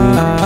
Oh,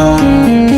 Ah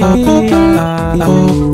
Oh, Oh,